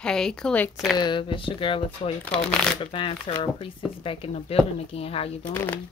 Hey collective, it's your girl LaToya Coleman, your Divine Tarot Priestess, back in the building again. How you doing?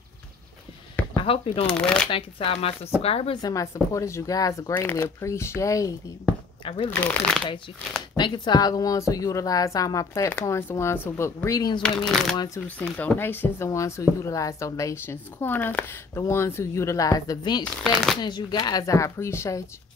I hope you're doing well. Thank you to all my subscribers and my supporters. You guys are greatly appreciated. I really do appreciate you. Thank you to all the ones who utilize all my platforms, the ones who book readings with me, the ones who send donations, the ones who utilize donations corner, the ones who utilize the vent sessions. You guys, I appreciate you.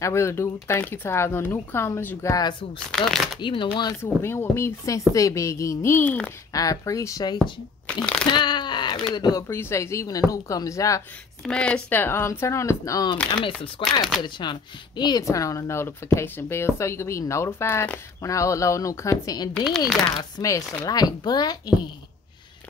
I really do. Thank you to all the newcomers, you guys who stuck, even the ones who've been with me since the beginning. I appreciate you. I really do appreciate. Even the newcomers, y'all smash that um turn on the um I mean subscribe to the channel. Then turn on the notification bell so you can be notified when I upload new content. And then y'all smash the like button.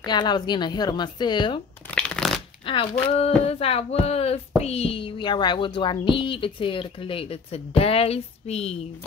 Y'all I was getting ahead of myself. I was, I was speed. All right, what do I need to tell the collector today? Speed.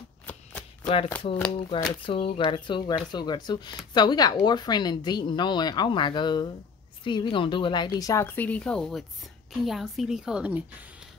Gratitude, gratitude, gratitude, gratitude, gratitude. So we got orphan and deep knowing. Oh my god. Speed, we gonna do it like this. Y'all see these codes. Can y'all see these codes? Let me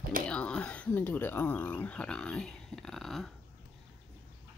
let me uh let me do the um hold on. Uh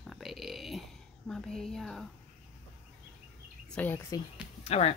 my bad. My bad, y'all. So y'all can see. Alright.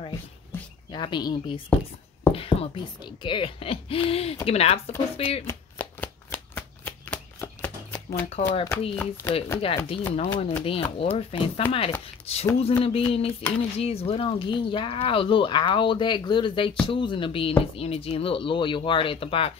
All right. Y'all been eating biscuits. I'm a biscuit girl. Give me the obstacle spirit. One card, please. But we got deep knowing and then orphan. Somebody choosing to be in this energy is what I'm getting. Y'all, look, all that glitters, they choosing to be in this energy. And look, loyal heart at the bottom.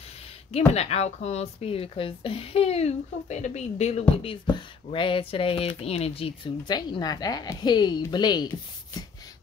Give me the outcome spirit because who, better be dealing with this ratchet ass energy today? Not that. Hey, blessed.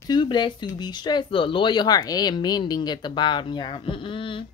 Too blessed to be stressed. Look, loyal heart and mending at the bottom, y'all. Mm-mm.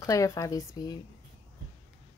Clarify this spirit.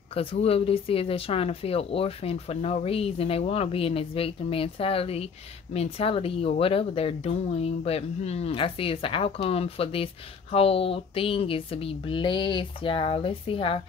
Because whoever this is they're trying to feel orphaned for no reason. They want to be in this victim mentality mentality or whatever they're doing. But hmm, I see it's an outcome for this whole thing is to be blessed, y'all. Let's see how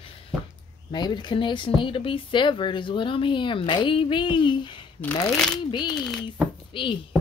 maybe the connection need to be severed is what I'm hearing. Maybe. Maybe. See.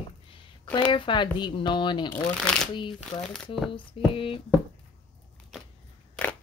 Clarify deep knowing and orphan, please. Gratitude, spirit.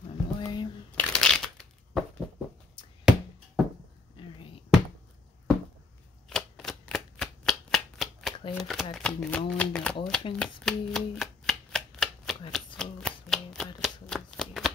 One more. Alright. Clarify deep knowing and orphan, spirit. Gratitude, spirit. Gratitude, spirit.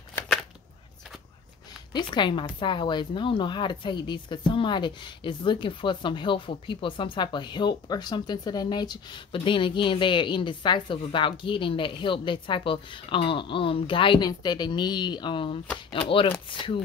Came out sideways, and I don't know how to take this because somebody is looking for some helpful people, some type of help or something to that nature. But then again, they're indecisive about getting that help, that type of um, um guidance that they need um in order to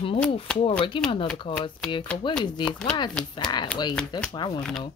move forward. Give me another card, Spirit. What is this? Why is it sideways? That's what I want to know.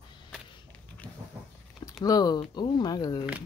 Love. Oh my god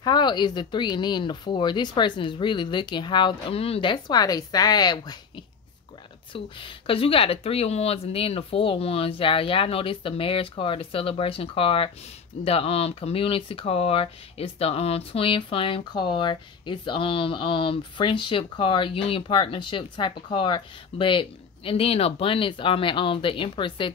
how is the three and then the four? This person is really looking how um, that's why they sideways. Gratitude. Because you got the three and ones and then the four ones y'all. Y'all know this the marriage card the celebration card the um community card. It's the um twin flame card. It's um um friendship card union partnership type of card. But and then abundance um and um the empress at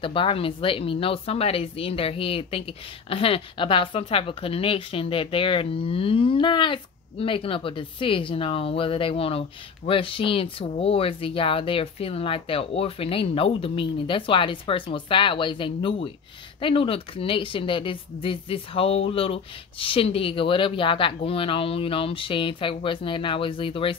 the bottom is letting me know. Somebody's in their head thinking uh -huh, about some type of connection that they're not making up a decision on whether they want to rush in towards it y'all. They're feeling like they're orphan. They know the meaning. That's why this person was sideways. They knew it. They knew the connection that this this this whole little shindig or whatever y'all got going on you know i'm saying? Type of person that always lead the race.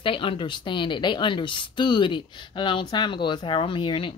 They understand it. They understood it a long time ago is how i'm hearing it.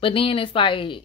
But then it's like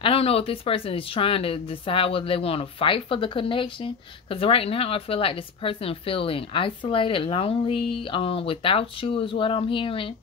I don't know if this person is trying to decide whether they want to fight for the connection. Because right now, I feel like this person feeling isolated, lonely, um, without you is what I'm hearing.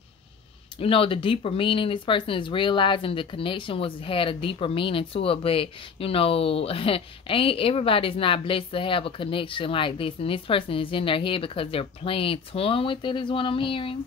You know, the deeper meaning this person is realizing the connection was had a deeper meaning to it. But, you know, ain't everybody's not blessed to have a connection like this. And this person is in their head because they're playing toying with it is what I'm hearing.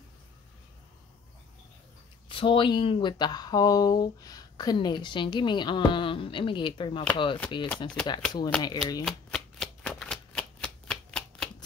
Toying with the whole connection. Give me, um, let me get three more cards for you since we got two in that area.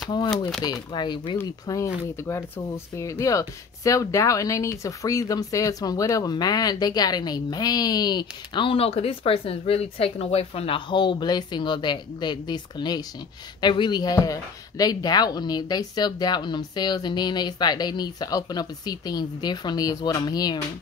toying with it, like really playing with the gratitude spirit. Yeah, self-doubt and they need to free themselves from whatever mind they got in a man. I don't know, because this person is really taken away from the whole blessing of that, that this connection. They really have. They doubting it. They self-doubting themselves and then it's like they need to open up and see things differently is what I'm hearing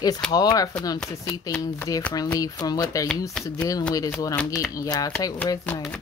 it's hard for them to see things differently from what they're used to dealing with is what I'm getting, y'all. Take resonate.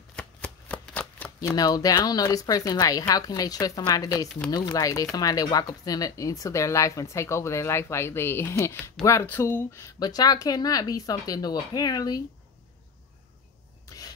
You know, they, I don't know this person, like, how can they trust somebody that's new like they Somebody that walk up into their life and take over their life like that. Gratitude. But y'all cannot be something new, apparently.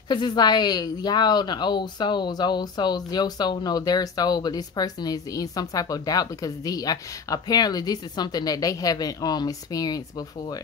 Cause it's like y'all the old souls, old souls, your soul know their soul, but this person is in some type of doubt because the uh, apparently this is something that they haven't um experienced before.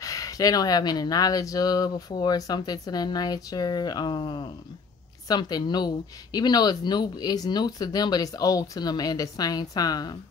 They don't have any knowledge of before, something to that nature. Um, something new, even though it's new, it's new to them, but it's old to them at the same time.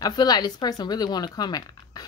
I feel like this person really want to come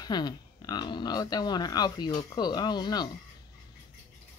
and. I don't know if they want to offer you a cook. I don't know.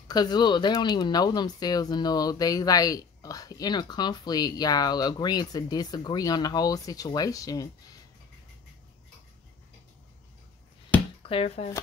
Because, look, they don't even know themselves and know. They, like, inner conflict, y'all. Agreeing to disagree on the whole situation. Clarify.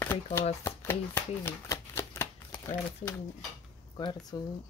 Three cards, please, please. Gratitude. Gratitude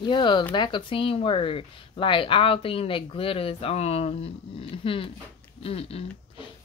yeah lack of teamwork. Like all thing that glitters on mm -hmm, mm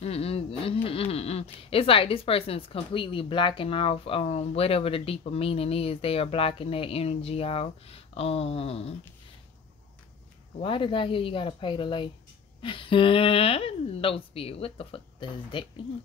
-mm, it's like this person is completely blocking off um whatever the deeper meaning is they are blocking that energy out um why did i hear you gotta pay to lay? No spirit. What the fuck does that mean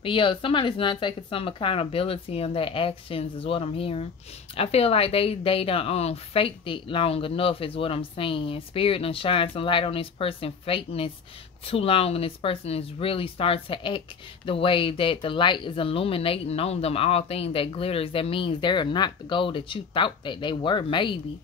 but yo, somebody's not taking some accountability on their actions is what I'm hearing. I feel like they they done um faked it long enough is what I'm saying. Spirit and shine some light on this person fakeness too long and this person is really starting to act the way that the light is illuminating on them all things that glitters that means they're not the gold that you thought that they were maybe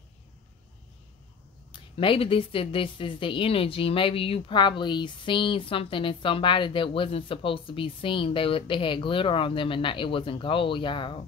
maybe this this is the energy. Maybe you probably seen something in somebody that wasn't supposed to be seen. They they had glitter on them and not, it wasn't gold y'all.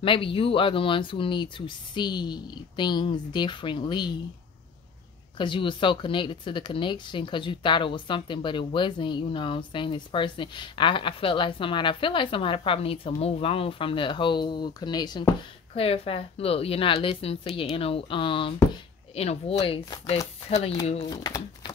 Maybe you are the ones who need to see things differently because you were so connected to the connection because you thought it was something but it wasn't you know i'm saying? This person I, I felt like somebody i feel like somebody probably needs to move on from the whole connection clarify. Look, you're not listening to your inner um inner voice that's telling you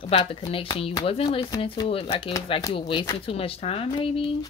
about the connection. You wasn't listening to it like it was like you were wasting too much time, maybe.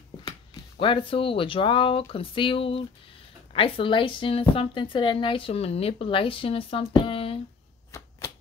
Gratitude, withdrawal, concealed, isolation or something to that nature, manipulation or something.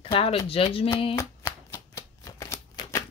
Cloud of judgment.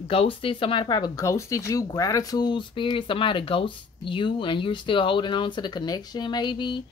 Ghosted. Somebody probably ghosted you. Gratitude spirit. Somebody ghost you and you're still holding on to the connection, maybe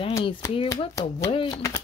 Dang, Spirit, what the what?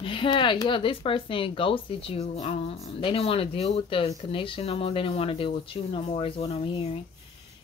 Yeah, yeah, this person ghosted you. Um, they didn't want to deal with the connection no more. They didn't want to deal with you no more is what I'm hearing.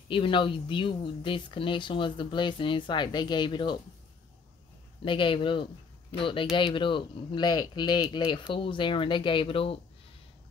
Even though you view this connection was the blessing, it's like they gave it up. They gave it up. Look, they gave it up. Lack, lack, lack. Fools, errand, they gave it up.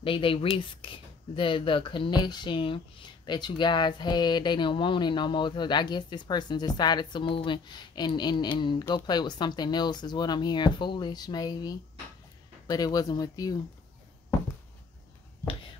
They they risk the the connection that you guys had. They didn't want it no more. So I guess this person decided to move and, and, and, and go play with something else is what I'm hearing. Foolish, maybe. But it wasn't with you.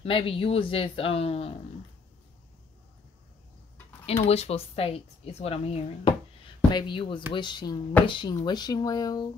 Maybe you was just um in a wishful state is what I'm hearing. Maybe you was wishing, wishing, wishing well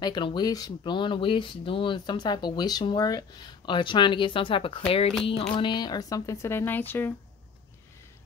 making a wish, blowing a wish, doing some type of wishing work, or trying to get some type of clarity on it or something to that nature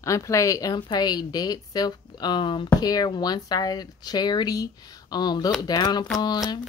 unpaid unpaid debt self um care one sided charity um looked down upon.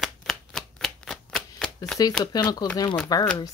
The six of pentacles in reverse.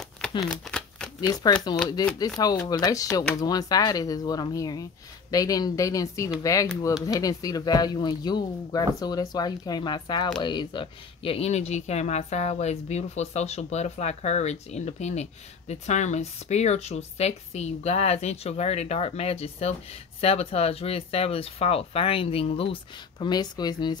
Hmm this person this, this whole relationship was one-sided is what i'm hearing. They didn't they didn't see the value of it. They didn't see the value in you gratitude. That's why you came out sideways or your energy came out sideways. Beautiful social butterfly courage independent determined spiritual sexy. You guys introverted dark magic self sabotage re-establish fault finding loose promiscuous. And this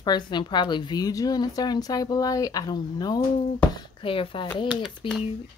person probably viewed you in a certain type of light. I don't know. Clarify that spirit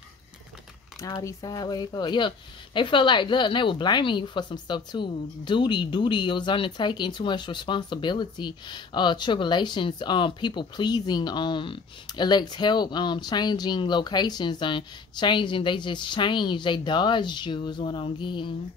all these sideways go. Yeah, they felt like look, they were blaming you for some stuff too. Duty, duty. It was undertaking too much responsibility. Uh, tribulations. Um, people pleasing. Um, elect help. Um, changing locations and changing. They just changed. They dodged you. Is what I'm getting.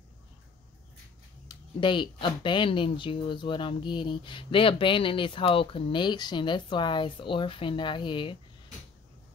They abandoned you. Is what I'm getting. They abandoned this whole connection. That's why it's orphaned out here.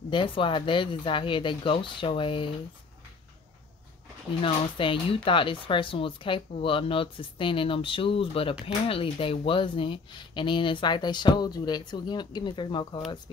That's why they're just out here. They ghost your ass. You know what I'm saying? You thought this person was capable enough to stand in them shoes, but apparently they wasn't. And then it's like they showed you that too. Give, give me three more cards.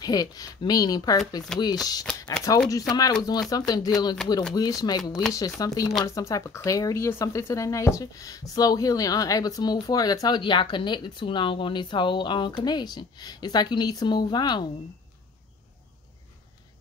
Hit meaning, purpose, wish. I told you somebody was doing something dealing with a wish, maybe wish or something. You wanted some type of clarity or something to that nature. Slow healing, unable to move forward. I told you y'all connected too long on this whole um, connection. It's like you need to move on.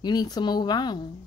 You need to move on.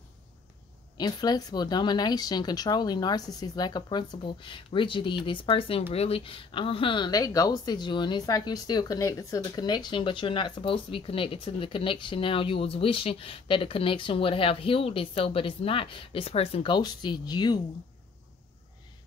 Inflexible, domination, controlling, narcissist, lack of principle, rigidity. This person really, uh-huh, they ghosted you. And it's like you're still connected to the connection, but you're not supposed to be connected to the connection now. You was wishing that the connection would have healed itself, but it's not. This person ghosted you.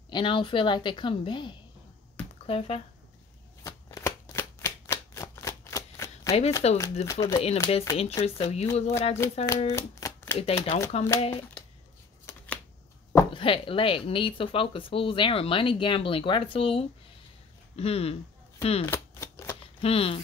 And I don't feel like they're coming back. Clarify? Maybe it's the, the, for the in the best interest of you is what I just heard. If they don't come back. Lack, need to focus, fools, errand, money, gambling, gratitude. Hmm. Hmm. Hmm.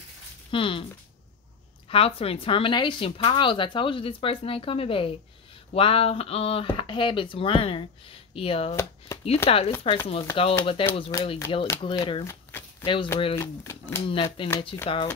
Hmm. Haltering, termination, pause. I told you this person ain't coming back. Wild uh, habits, runner. Yeah. You thought this person was gold, but that was really glitter. That was really nothing that you thought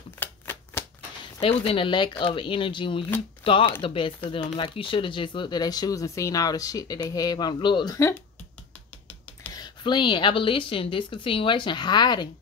they was in a lack of energy when you thought the best of them. Like you should have just looked at their shoes and seen all the shit that they have on. Look. Fleeing, abolition, discontinuation, hiding.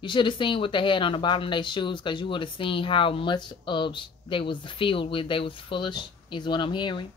You should have seen what they had on the bottom of their shoes because you would have seen how much of they was filled with. They was foolish, is what I'm hearing.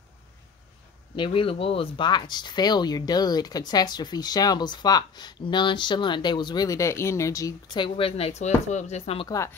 They really was botched, failure, dud, catastrophe, shambles, flop, nonchalant. They was really that energy. Table resonate 12, 12, just time o'clock.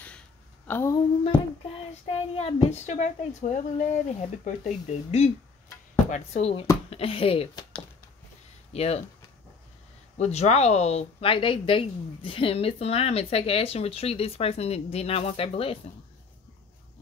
Oh my gosh, Daddy, I missed your birthday, 12 11. Happy birthday, Daddy. Gratitude. Hey. yeah. Withdrawal. Like they they misalignment, take action, retreat. This person did not want their blessing.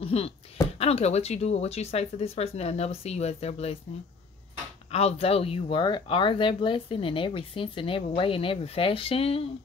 I don't care what you do or what you say to this person, they'll never see you as their blessing. Although you were are their blessing in every sense, in every way, in every fashion,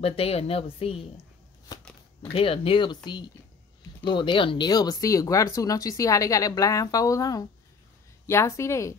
but they'll never see it. They'll never see it. Lord, they'll never see it. Gratitude, don't you see how they got that blindfold on? Y'all see that?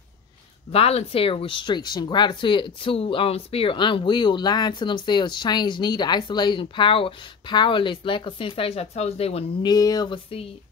Voluntary restriction, gratitude to um spirit, unwilled, lying to themselves, change, need, isolation, power, powerless, lack of sensation. I told you they will never see it.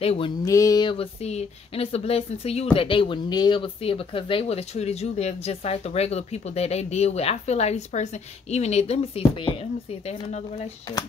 They will never see it. And it's a blessing to you that they will never see it because they would have treated you there just like the regular people that they deal with. I feel like this person, even if, let me see, spirit, let me see if they in another relationship.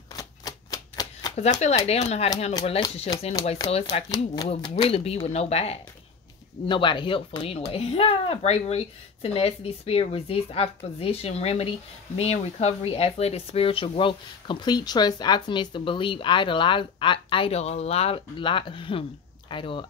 Because I feel like they don't know how to handle relationships anyway. So it's like you will really be with nobody. Nobody helpful anyway. Bravery, tenacity, spirit, resist, opposition, remedy, men, recovery, athletic, spiritual growth, complete trust, optimistic, believe, idolize, idol, hmm, idol,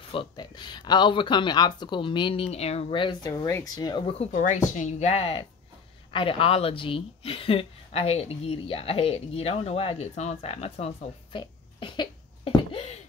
fuck that. I overcoming obstacle, mending, and resurrection, recuperation, you guys ideology. I had to get it, y'all. I had to get it. I don't know why I get tongue tied. My tongue's so fat.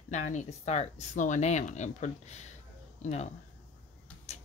now I need to start slowing down and, you know,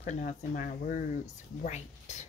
pronouncing my words right.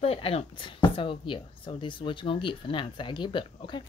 But I don't. So, yeah. So, this is what you're to get for now until I get better. Okay?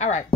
All right.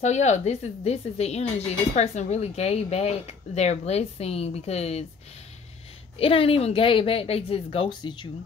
So, yo, this is this is the energy. This person really gave back their blessing because it ain't even gave back. They just ghosted you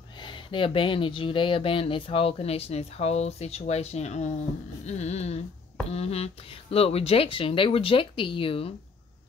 they abandoned you. They abandoned this whole connection, this whole situation. Um, mm-hmm, mm-hmm. Look, rejection. They rejected you.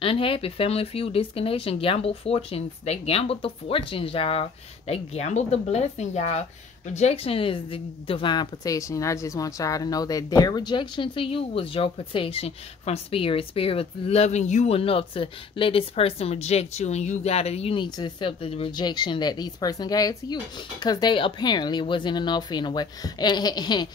Unhappy, family feud, disconnection, gamble fortunes. They gambled the fortunes, y'all. They gambled the blessing, y'all. Rejection is the divine protection. I just want y'all to know that their rejection to you was your protection from spirit. Spirit was loving you enough to let this person reject you, and you gotta, you need to accept the rejection that this person gave to you, because they apparently wasn't enough in a way. And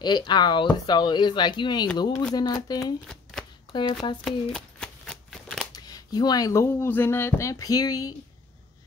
it all, so it's like you ain't losing nothing. Clarify spirit. You ain't losing nothing. Period.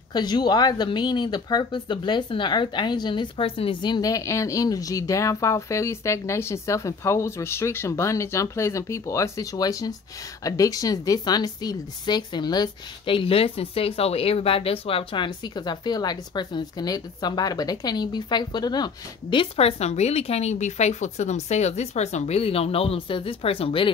Because you are the meaning, the purpose, the blessing, the earth angel. This person is in that and energy. Downfall, failure, stagnation, self-imposed, restriction, bondage, unpleasant people or situations, addictions, dishonesty, sex, and lust. They lust and sex over everybody. That's what I'm trying to see. Because I feel like this person is connected to somebody. But they can't even be faithful to them. This person really can't even be faithful to themselves. This person really don't know themselves. This person really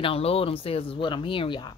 don't love themselves is what I'm hearing, y'all.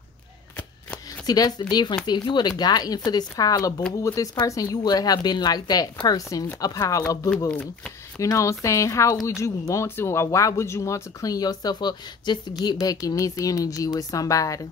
See, that's the difference. If you would have got into this pile of boo-boo with this person, you would have been like that person, a pile of boo-boo. You know what I'm saying? How would you want to, or why would you want to clean yourself up just to get back in this energy with somebody?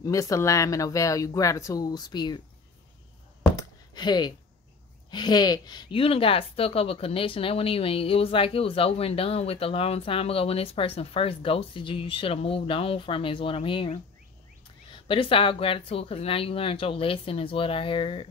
Misalignment of value, gratitude, spirit. Hey. Hey, you done got stuck over connection. That wasn't even, it was like it was over and done with a long time ago when this person first ghosted you. You should have moved on from it, is what I'm hearing. But it's all gratitude because now you learned your lesson is what I heard.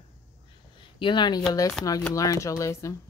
You're learning your lesson or you learned your lesson.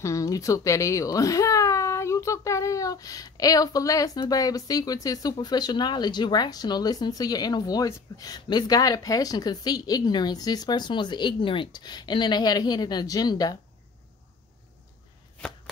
Hmm, you took that L. you took that L. L for lessons, baby. Secret to superficial knowledge. Irrational. Listen to your inner voice. Misguided passion. Conceit. Ignorance. This person was ignorant. And then they had a hidden agenda.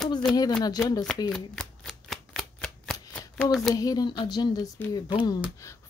What was the hidden agenda, spirit? What was the hidden agenda, spirit? Boom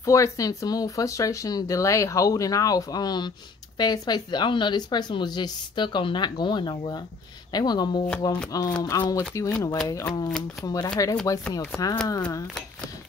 forcing to move, frustration, delay, holding off, um, fast pace. I don't know. This person was just stuck on not going nowhere. They weren't gonna move on, um, on with you anyway. Um, from what I heard, they wasting your time,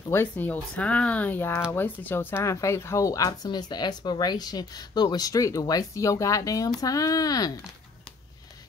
wasting your time, y'all. Wasted your time. Faith, hope, optimism, aspiration. Look, restricted. Wasting your goddamn time.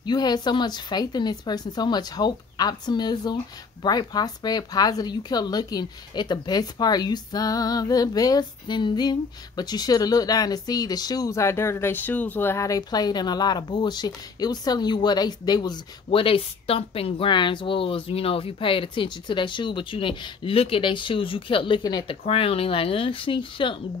You had so much faith in this person, so much hope, optimism, bright prospect, positive. You kept looking at the best part. You saw the best in them. But you should have looked down to see the shoes, how dirty their shoes were, how they played in a lot of bullshit. It was telling you what they they was what they stumping grinds was, you know, if you paid attention to their shoe, but you didn't look at their shoes, you kept looking at the crown and like, I see something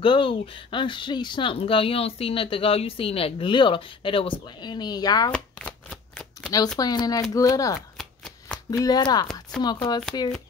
go. I see something go. You don't see nothing go. You seen that glitter that it was playing in, y'all. They was playing in that glitter. Glitter. Two more cards, spirit.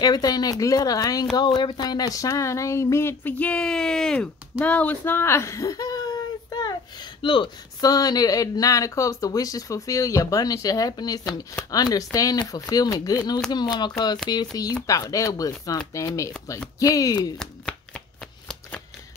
Everything that glitter ain't gold. Everything that shine ain't meant for you. No, it's not. it's not. Look, sun at, nine of cups, the wishes fulfill your abundance, your happiness, and understanding, fulfillment, good news. Give me one more card, spirit. See, you thought that was something meant for you.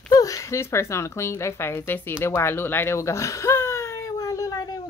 Whew, this person on the clean their face. That's it. That's why I look like they would go.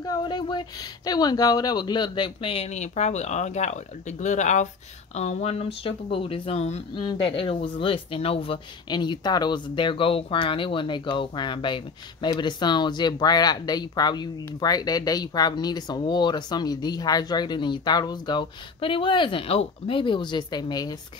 gold. They would they wasn't gold. That was glitter they playing in. Probably all got the glitter off um one of them stripper booties um that it was listing over and you thought it was their gold crown. It wasn't their gold crown, baby. Maybe the sun was just bright out there. You probably you bright that day. You probably needed some water, something you dehydrated and you thought it was gold, but it wasn't. Oh, maybe it was just a mask.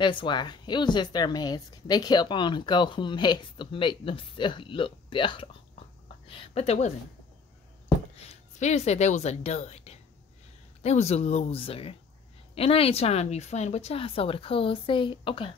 That's why. It was just their mask. They kept on a gold mask to make themselves look better. But there wasn't. Spirit said there was a dud. There was a loser. And I ain't trying to be funny, but y'all saw what the card said. Okay.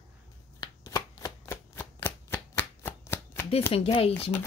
Disengagement.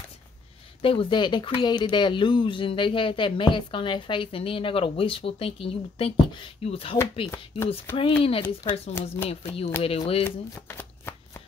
They was that they created that illusion. They had that mask on their face, and then they got a wishful thinking. You thinking, you was hoping, you was praying that this person was meant for you, but it wasn't.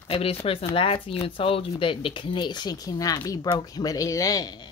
Maybe this person lied to you and told you that the connection cannot be broken, but they lied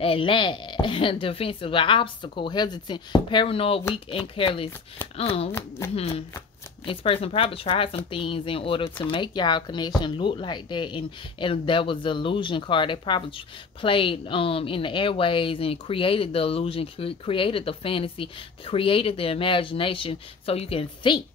lack, defensive, obstacle, hesitant, paranoid, weak, and careless. Um, hmm. this person probably tried some things in order to make y'all connection look like that, and and that was the illusion card. They probably played um in the airways and created the illusion, cre created the fantasy, created the imagination, so you can think.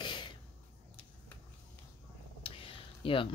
Yeah.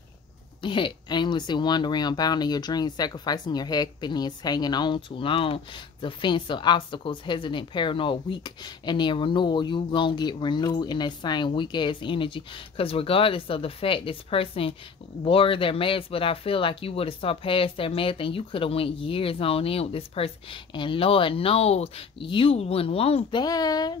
aimlessly wandering, bound in your dreams, sacrificing your happiness, hanging on too long, defensive obstacles, hesitant, paranoid, weak, and then renewal, you gonna get renewed in that same weak ass energy. Because regardless of the fact this person wore their mask, but I feel like you would have saw past their mask and you could have went years on in with this person, and Lord knows you wouldn't want that.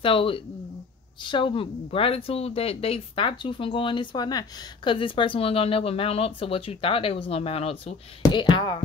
So show gratitude that they stopped you from going this far now. Because this person wasn't going to never mount up to what you thought they was going to mount up to. It. Uh,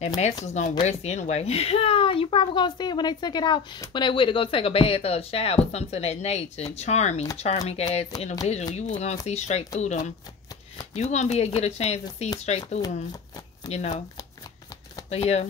that mask was gonna rest anyway. you probably gonna see it when they took it out. When they went to go take a bath or a shower, or something of that nature. Charming, charming ass individual. You were gonna see straight through them. You gonna be able to get a chance to see straight through them. You know. But yeah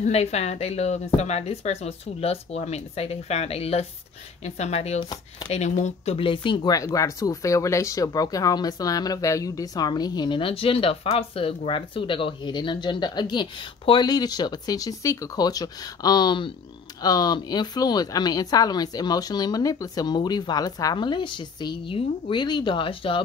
and they find they love in somebody. This person was too lustful. I meant to say they found they lust in somebody else. They didn't want the blessing, gratitude, failed relationship, broken home, misalignment of value, disharmony, hidden agenda, falsehood, gratitude. They go hidden agenda again. Poor leadership, attention seeker, culture, um, um, influence, I mean, intolerance, emotionally manipulative, moody, volatile, malicious. See, you really dodged a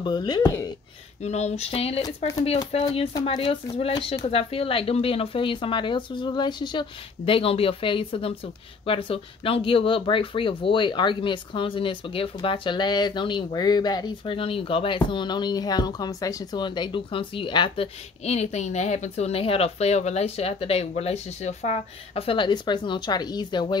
bullet. You know what I'm saying? Let this person be a failure in somebody else's relationship because I feel like them being a failure in somebody else's relationship, they going to be a failure to them too. Right? So don't give up, break free, avoid arguments, clumsiness, forgetful about your lads. Don't even worry about these person. Don't even go back to them. Don't even have no conversation to them. They do come to you after anything that happened to them. They had a failed relationship after their relationship fall. I feel like this person going to try to ease their way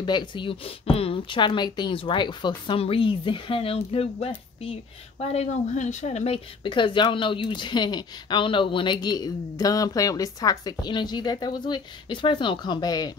back to you. Mm, try to make things right for some reason. I don't know fear. Why they gonna try to make? Because y'all know you. I don't know when they get done playing with this toxic energy that that was with. This person gonna come back.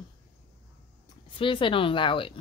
Say don't allow it.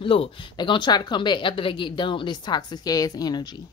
Look, they're gonna try to come back after they get done with this toxic ass energy.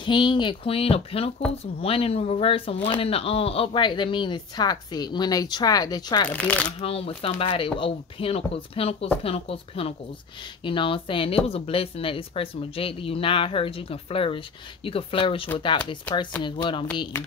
King and Queen of Pentacles, one in reverse and one in the um, upright, that means it's toxic. When they tried, they tried to build a home with somebody over Pentacles, Pentacles, Pentacles, Pentacles. You know what I'm saying? It was a blessing that this person rejected you. Now I heard you can flourish. You can flourish without this person is what I'm getting.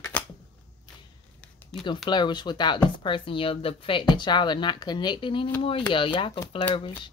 You can flourish without this person. Yo, the fact that y'all are not connected anymore, yo, y'all can flourish.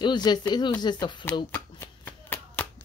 It was just, it was just a fluke.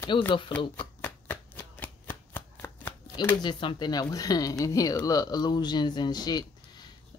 It was a fluke it was just something that was illusions and shit.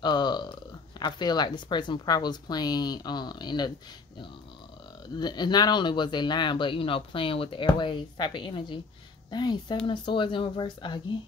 Uh, I feel like this person probably was playing um in the. Uh, not only was they lying, but you know, playing with the airways type of energy. Dang, seven of swords in reverse again.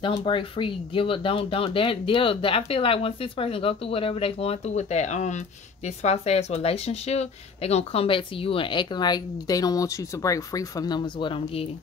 Don't break free. Give up. Don't don't. Deal. I feel like once this person go through whatever they're going through with that um this false ass relationship, they're gonna come back to you and acting like they don't want you to break free from them. Is what I'm getting.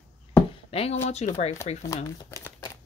They ain't gonna want you to break free from them.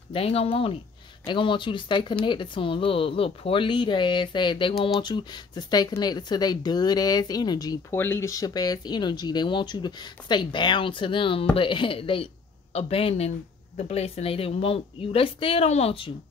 They ain't gonna want it. They gonna want you to stay connected to them. Little, little poor leader ass ass. They gonna want you to stay connected to their dud ass energy, poor leadership ass energy. They want you to stay bound to them, but they abandon the blessing. They didn't want you. They still don't want you.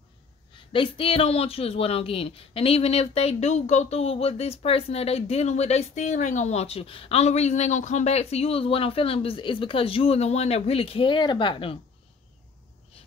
They still don't want you is what I'm getting. And even if they do go through it with this person that they dealing with, they still ain't gonna want you. Only reason they gonna come back to you is what I'm feeling is, is because you are the one that really cared about them.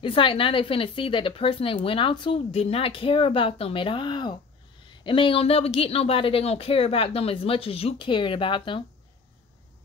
It's like now they finna see that the person they went out to did not care about them at all. And they ain't gonna never get nobody that gonna care about them as much as you cared about them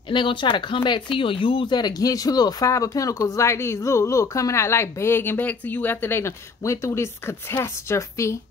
and they're gonna try to come back to you and use that against you. Little five of pentacles like these little little coming out like begging back to you after they done went through this catastrophe.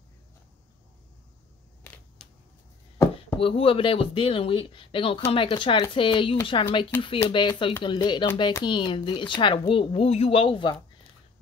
With whoever they was dealing with they're gonna come back and try to tell you trying to make you feel bad so you can let them back in. They try to woo, woo you over.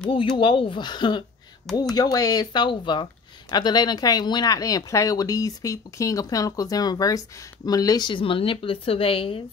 Woo you over. Woo your ass over. After they done came went out there and played with these people king of pentacles in reverse malicious manipulative ass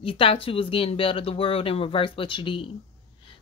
you thought you was getting better the world in reverse, but you did.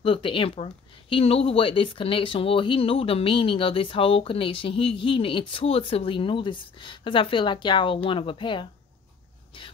Look, the emperor. He knew what this connection was. He knew the meaning of this whole connection. He he intuitively knew this. Because I feel like y'all are one of a pair.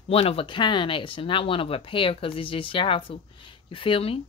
One of a kind, actually. Not one of a pair because it's just y'all two. You feel me?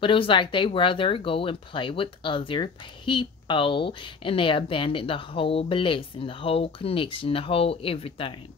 But it was like they rather go and play with other people. And they abandoned the whole blessing, the whole connection, the whole everything.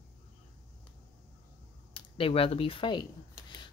They rather be fake.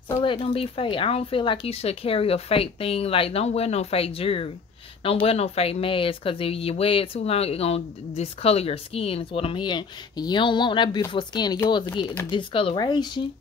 So let them be fake. I don't feel like you should carry a fake thing. Like, don't wear no fake jewelry. Don't wear no fake mask because if you wear it too long, it's going to discolor your skin, is what I'm hearing. And you don't want that beautiful skin of yours to get discoloration.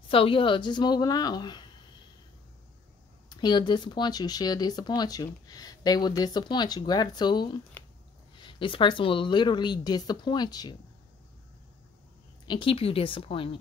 So, yeah, just move along. He'll disappoint you. She'll disappoint you. They will disappoint you. Gratitude. This person will literally disappoint you and keep you disappointed.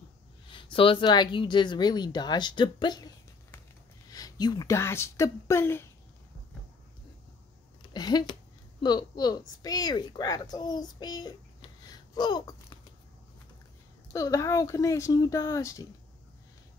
So it's like you just really dodged the bullet. You dodged the bullet. look, look, spirit, gratitude, spirit. Look. Look, the whole connection, you dodged it.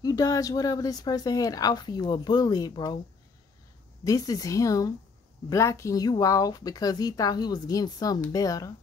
You dodged whatever this person had out for you, a bullet, bro. This is him blocking you off because he thought he was getting something better.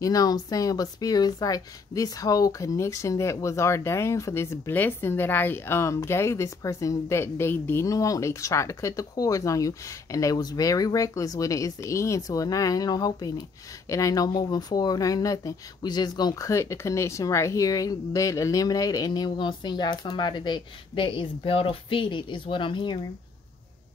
You know what I'm saying? But spirit is like this whole connection that was ordained for this blessing that I um gave this person that they didn't want. They tried to cut the cords on you and they was very reckless with it. It's the end to it. Now ain't no hope in it. It ain't no moving forward, ain't nothing. We just gonna cut the connection right here and let eliminate it and then we're gonna send y'all somebody that that is better fitted is what I'm hearing.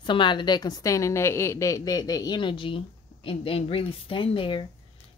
Somebody that can stand in that that that, that energy and, and really stand there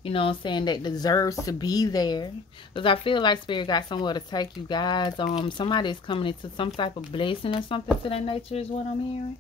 you know I'm saying, that deserves to be there. Because I feel like Spirit got somewhere to take you guys. Um, Somebody is coming into some type of blessing or something to that nature is what I'm hearing.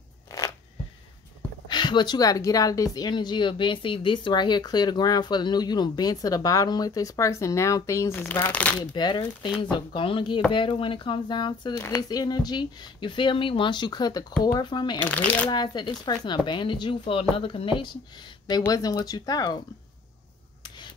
But you got to get out of this energy of being, see, this right here, clear the ground for the new. You done been to the bottom with this person. Now things is about to get better. Things are going to get better when it comes down to this energy. You feel me? Once you cut the cord from it and realize that this person abandoned you for another connection, they wasn't what you thought.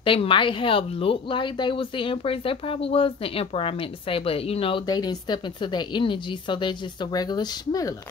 They might have looked like they was the empress. They probably was the emperor, I meant to say. But, you know, they didn't step into that energy. So they're just a regular schmegler.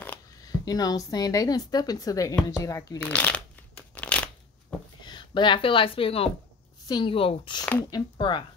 You know what I'm saying? They didn't step into their energy like you did. But I feel like Spirit going to send you a true emperor.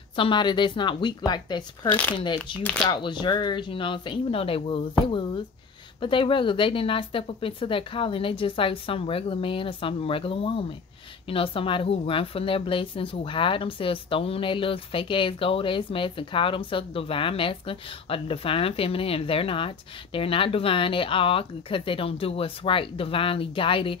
Somebody that's not weak like this person that you thought was yours. You know what I'm saying? Even though they was. They was. But they regular. They did not step up into their calling. They just like some regular man or some regular woman. You know, somebody who run from their blessings, who hide themselves, stone their little fake ass gold ass mask and call themselves divine masculine or divine feminine, and they're not. They're not divine at all because they don't do what's right, divinely guided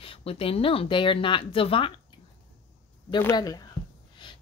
within them. They are not divine. They're regular.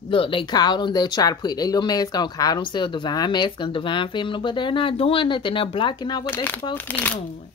Look, they call them, they try to put their little mask on, call themselves divine masculine, divine feminine, but they're not doing nothing. They're blocking out what they're supposed to be doing.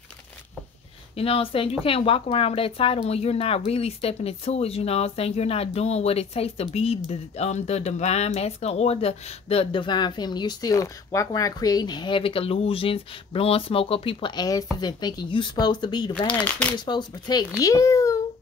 You know what I'm saying? You can't walk around with that title when you're not really stepping into it. You know what I'm saying? You're not doing what it takes to be the um the divine masculine or the the divine feminine. You're still walking around creating havoc, illusions, blowing smoke up people's asses, and thinking you supposed to be divine. Spirit supposed to protect you.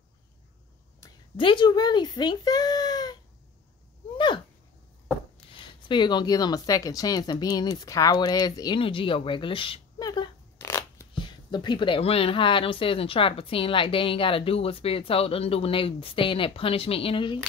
Did you really think that? No. Spirit gonna give them a second chance and being this coward ass energy a regular schmegler the people that run hide themselves and try to pretend like they ain't got to do what spirit told them to do when they stay in that punishment energy.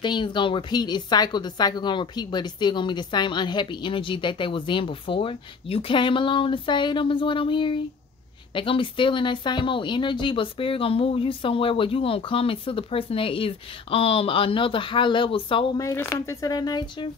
Things gonna repeat. Its cycle. The cycle gonna repeat but it's still gonna be the same unhappy energy that they was in before. You came along to save them is what i'm hearing they're gonna be still in that same old energy but spirit gonna move you somewhere where you gonna come into the person that is um another high level soulmate or something to that nature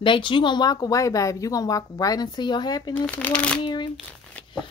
that you gonna walk away baby you gonna walk right into your happiness is what i'm hearing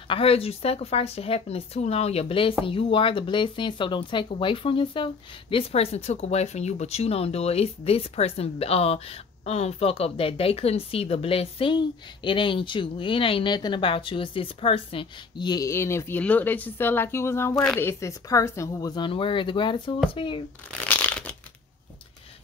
I heard you sacrifice your happiness too long. Your blessing. You are the blessing. So don't take away from yourself. This person took away from you, but you don't do it. It's this person uh um fuck up that they couldn't see the blessing. It ain't you. It ain't nothing about you. It's this person. Yeah, and if you looked at yourself like you was unworthy, it's this person who was unworthy. the Gratitude spirit.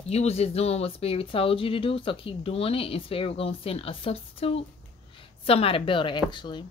You was just doing what spirit told you to do, so keep doing it, and spirit gonna send a substitute. Somebody better actually.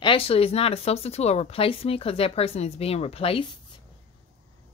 Actually, it's not a substitute or replacement because that person is being replaced.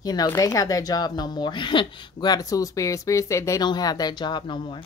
You know, they have that job no more. Gratitude Spirit. Spirit said they don't have that job no more.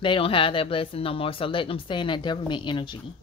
They don't have that blessing no more. So let them stay in that government energy.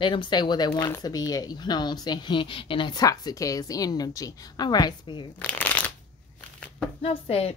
Let them stay where they want it to be at. You know what I'm saying? in that toxic ass energy. All right, Spirit. Enough said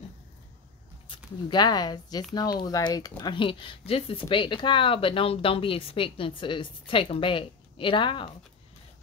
you guys just know like i mean just expect the call but don't don't be expecting to take them back at all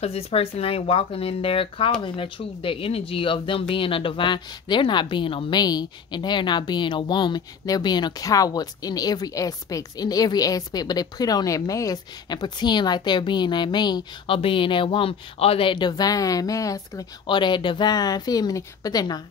because this person ain't walking in there calling the truth, the energy of them being a divine. They're not being a man and they're not being a woman. They're being a coward in every aspect, in every aspect. But they put on that mask and pretend like they're being that man or being that woman or that divine masculine or that divine feminine, but they're not.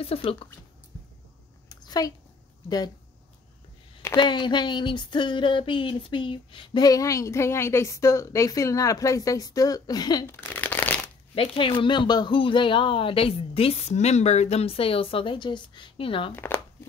It's a fluke. It's fake. Dead. They, they ain't even stood up in the spirit. They ain't, they ain't, they stuck. They feeling out of place. They stuck. they can't remember who they are. They dismembered themselves. So they just, you know,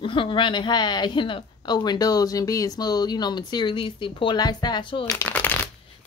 running high, you know, overindulging, being smooth, you know, materialistic, poor lifestyle choices.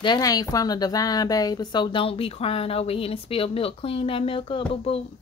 That ain't from the divine, baby. So don't be crying over here and spill milk. Clean that milk up, boo boo.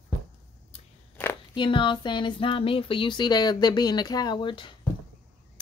You know what I'm saying? It's not meant for you. See, they're, they're being a coward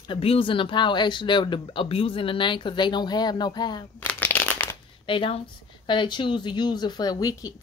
abusing the power. Actually, they're abusing the name because they don't have no power. They don't. Because they choose to use it for wicked,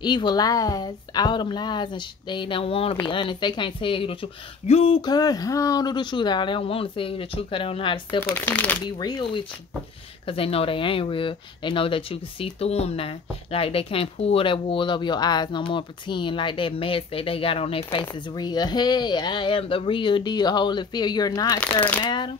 evil lies. All them lies and they don't want to be honest. They can't tell you the truth. You can't handle the truth. They don't want to tell you the truth because they don't know how to step up to you and be real with you. Because they know they ain't real. They know that you can see through them now. Like, they can't pull that wool over your eyes no more. Pretend like that mask that they got on their face is real. Hey, I am the real deal. Holy fear. You're not, sir, madam.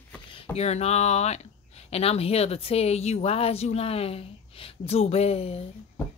You're not. And I'm here to tell you why is you lying. Do bad.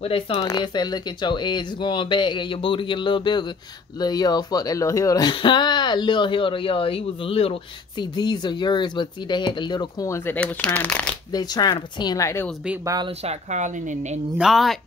What that song is say, look at your edges growing back and your booty get a little bigger. Little y'all, fuck that little Hilda. little Hilda, y'all. He was a little. See, these are yours, but see, they had the little coins that they was trying they trying to pretend like they was big balling shot calling and, and not.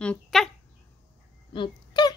Okay. Okay.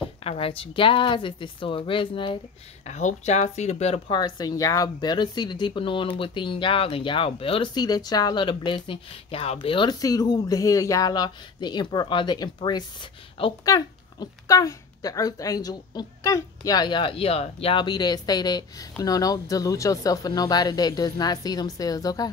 All right, you guys, if this story resonated, I hope y'all see the better parts and y'all better see the deeper knowing within y'all and y'all better see that y'all are the blessing. Y'all better see who the hell y'all are, the emperor or the empress. Okay, okay. The earth angel, okay. Yeah, yeah, yeah. Y'all be that, stay that. You know, don't dilute yourself for nobody that does not see themselves, okay?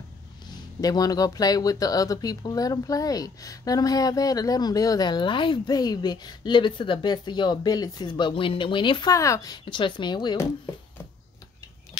They want to go play with the other people. Let them play. Let them have at it. Let them live their life, baby. Live it to the best of your abilities. But when when it fall, and trust me, it will.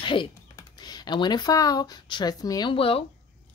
Hey, and when it fall, trust me, it will.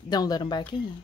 Don't let them back in.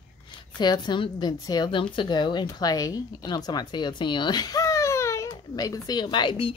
Tell them, then tell them to go and play. And I'm talking about tell Tim. Maybe Tim might be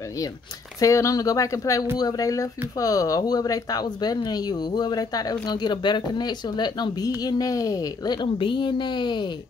yeah, tell them to go back and play with whoever they left you for, or whoever they thought was better than you, whoever they thought they was gonna get a better connection. Let them be in that. Let them be in that.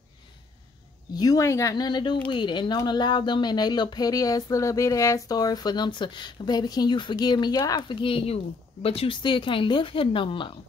You ain't got nothing to do with it, and don't allow them in a little petty ass, little bit ass story for them to, baby, can you forgive me? Yeah, I forgive you, but you still can't live here no more.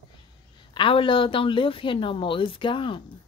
Our love don't live here no more. It's gone.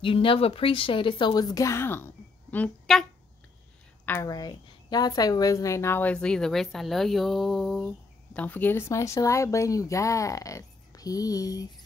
You never appreciate it, so it's gone. Okay. All right. Y'all take resonate and always leave the rest. I love you. Don't forget to smash the like button, you guys. Peace.